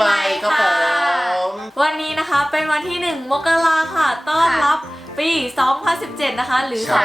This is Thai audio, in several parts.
ใหม่ครับผม วันนี้นะคะเป็นวันที่ 1 มกราค่ะ ต้อนรับปี 2017 นะคะ หรือ ใช่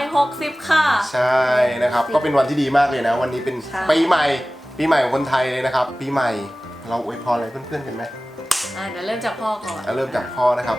2560 ค่ะ ใช่นะครับ ก็เป็นวันที่ดีมากเลยนะ วันนี้เป็นใช่ ปีใหม่ ปีใหม่ของคนไทยเลยนะครับ ปีใหม่ เราอวยพรอะไรเพื่อนๆกันไหม อะเดี๋ยวเริ่มจากพ่อก่อน อะเริ่มจากพ่อนะครับ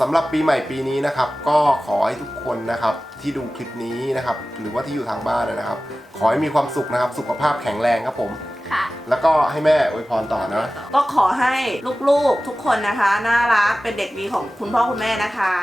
สำหรับปีใหม่ปีนี้นะครับ ก็ขอให้ทุกคนนะครับที่ดูคลิปนี้นะครับ หรือว่าที่อยู่ทางบ้านนะครับ ขอให้มีความสุขนะครับ สุขภาพแข็งแรงครับผม ค่ะ แล้วก็ให้แม่อวยพรต่อนะก็ขอให้ลูกๆทุกคนนะคะ น่ารักเป็นเด็กดีของคุณพ่อคุณแม่นะคะ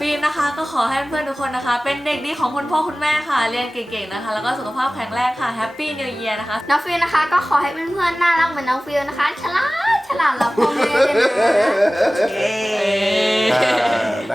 ฟิล์มนะคะก็ขอให้เพื่อนๆทุกคนนะคะ เป็นเด็กดีของคุณพ่อคุณแม่ค่ะ เรียนเก่งๆนะคะ แล้วก็สุขภาพแข็งแรงค่ะแฮปปี้นิวเยียร์นะคะ น้องฟิลนะคะ ก็ขอให้เพื่อนๆน่ารักเหมือนน้องฟิลนะคะ ฉลาดฉลาดรับพ่อแม่ด้วยนะเย้อ่า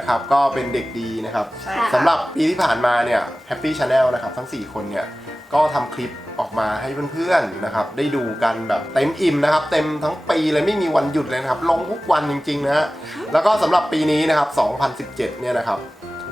นะครับ ก็เป็นเด็กดีนะครับใช่ค่ะ สำหรับปีที่ผ่านมาเนี่ย Happy Channel นะครับ ทั้ง 4 คนเนี่ย ก็ทำคลิปออกมาให้เพื่อนๆนะครับ ได้ดูกันแบบเต็มอิ่มนะครับ เต็มทั้งปีเลยไม่มีวันหยุดเลยนะครับ ลงทุกวันจริงๆนะฮะแล้วก็สำหรับปีนี้นะครับ 2017 เนี่ยนะครับ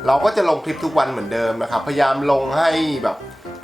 เราก็จะลงคลิปทุกวันเหมือนเดิมนะครับ พยายามลงให้แบบ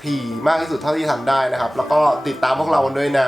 ถี่มากที่สุดเท่าที่ทำได้นะครับ แล้วก็ติดตามพวกเรากันด้วยนะ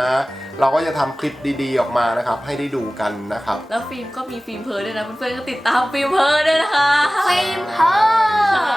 เราก็จะทำคลิปดีๆออกมานะครับ ให้ได้ดูกันนะครับ แล้วฟิล์มก็มีฟิล์มเพอร์ด้วยนะเพื่อนๆก็ติดตามฟิล์มเพอร์ด้วยนะคะฟิล์มเพิ่มค่ะ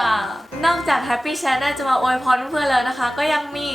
นอกจาก Happy Channel จะมาอวยพรเพื่อนๆแล้วนะคะ ก็ยังมี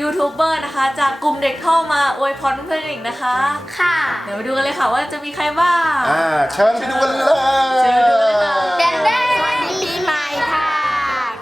ยูทูบเบอร์นะคะ จากกลุ่มเด็กเข้ามาอวยพรเพื่อนๆอีกนะคะ ค่ะ เดี๋ยวมาดูกันเลยค่ะว่าจะมีใครบ้างอ่าเชิญไปดูกันเลยเชิญไปดูเลยค่ะเดนเด้สวัสดีปีใหม่ค่ะ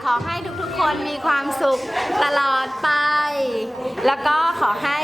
ขอให้ทุกๆคนมีความสุขตลอดไป แล้วก็ขอให้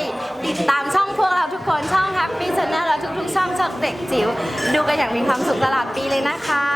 ติดตามช่องพวกเราทุกคนช่อง Happy Channel และทุกๆ ช่องช่องเด็กจิ๋วดูกันอย่างมีความสุขตลอดปีเลยนะคะ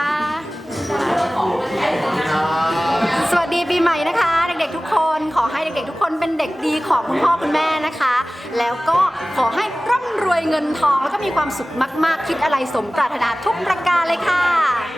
สวัสดีปีใหม่นะคะ เด็กๆทุกคนขอให้เด็กๆทุกคนเป็นเด็กดีของคุณพ่อคุณแม่นะคะ แล้วก็ขอให้ร่ำรวยเงินทอง แล้วก็มีความสุขมาก ๆ คิดอะไรสมปรารถนาทุกประการเลยค่ะ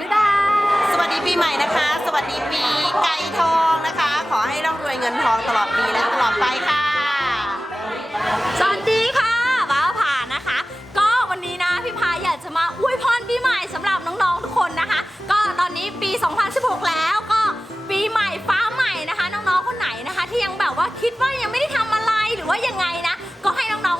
บ๊ายบายสวัสดีปีใหม่นะคะ สวัสดีปีไก่ทองนะคะ ขอให้ร่ำรวยเงินทองตลอดปีและตลอดไปค่ะ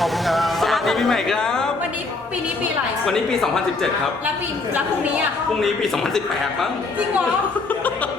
ขอบคุณครับ สวัสดีปีใหม่ครับ วันนี้ปีนี้ปีอะไรวันนี้ปี 2017 ครับ แล้วปีแล้วพรุ่งนี้อะ พรุ่งนี้ปี 2018มั้ง จริงเหรอ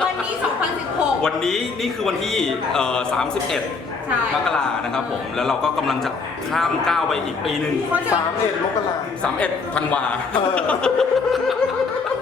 วันนี้ 2016 วันนี้นี่คือวันที่เอ่อใช่ 31มกรานะครับผม แล้วเราก็กำลังจะข้ามก้าวไปอีกปีหนึ่งสามเอ็ดมกรา31ธันวาเออ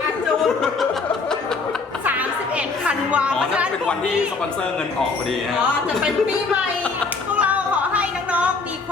อาจูน31ธันวาอ๋อเพราะฉะนั่นั้นนเป็นวันที่สปอนเซอร์เงินออกพอดีฮะ อ๋อจะเป็นปีใหม่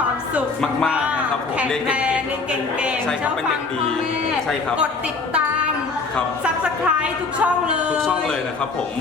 ความสุขมากๆนะครับผมแข็งเรียนแรเก่งงเรียนเก่งๆใช่ครับเชื่อเป็นเด็ฟักงดีพ่อแม่ใช่ครับกดติดตามครับ ซับสไครต์ทุกช่องเลยทุกช่องเลยนะครับผม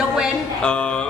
ยกเว้น เอ่อ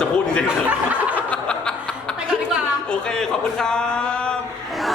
จะพูดจริงๆเหรอไปก่อนดีกว่า โอเค ขอบคุณครับ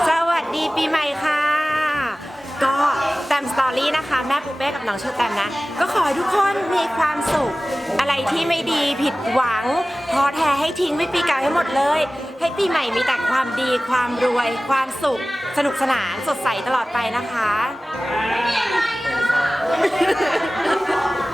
สวัสดีปีใหม่ค่ะก็แต มสตอรี่นะคะ แม่ปูเป้กับน้องเชอแตมนะ ก็ขอให้ทุกคนมีความสุข อะไรที่ไม่ดีผิดหวังท้อแท้ให้ทิ้งไว้ปีเก่าให้หมดเลย ให้ปีใหม่มีแต่ความดี ความรวย ความสุข สนุกสนานสดใสตลอดไปนะคะ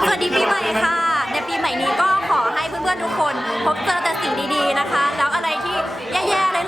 สวัสดีปีใหม่ค่ะ ในปีใหม่นี้ก็ขอให้เพื่อนๆทุกคน พบเจอแต่สิ่งดีๆนะคะ แล้วอะไรที่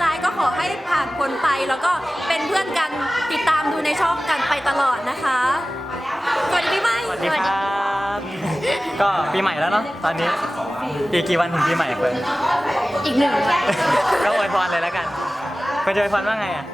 ร้ายๆ ก็ขอให้ผ่านพ้นไป แล้วก็เป็นเพื่อนกันติดตามดูในช่องกันไปตลอดนะคะสวัสดีปีใหม่สวัสดีครับ ก็ปีใหม่แล้วเนาะตอนนี้อีกกี่วันถึงปีใหม่เฟิร์นอีกหนึ่งก็อวยพรเลยแล้วกันเฟิร์นจะอวยพรว่าไงอะ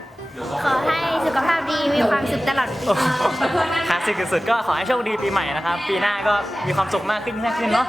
ขอให้สุขภาพดีมีความสุขตลอดปีโอ้โหคลาสสิกสุดๆก็ขอให้โชคดีปีใหม่นะครับ ปีหน้าก็มีความสุขมากขึ้นมากขึ้นเนาะ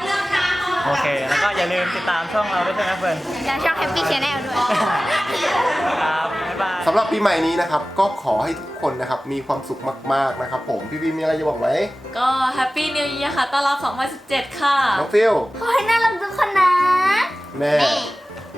โอเค แล้วก็อย่าลืมติดตามช่องเราด้วยใช่ไหมเฟิร์นและช่อง Happy Channel ด้วย ครับ บ๊ายบาย สำ หรับปีใหม่นี้นะครับ ก็ขอให้ทุกคนนะครับมีความสุขมากๆนะครับผมพี่พีมีอะไรจะบอกไหมก็แฮปปี้นิวเยียร์ค่ะต้อนรับ 2017 ค่ะ น้องฟิลขอให้น่ารักทุกคนนะแม่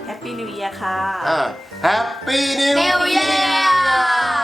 แฮปปี้นิว e ียร์ค่ะ อ่า Happy New New Year Year บ๊ายบาย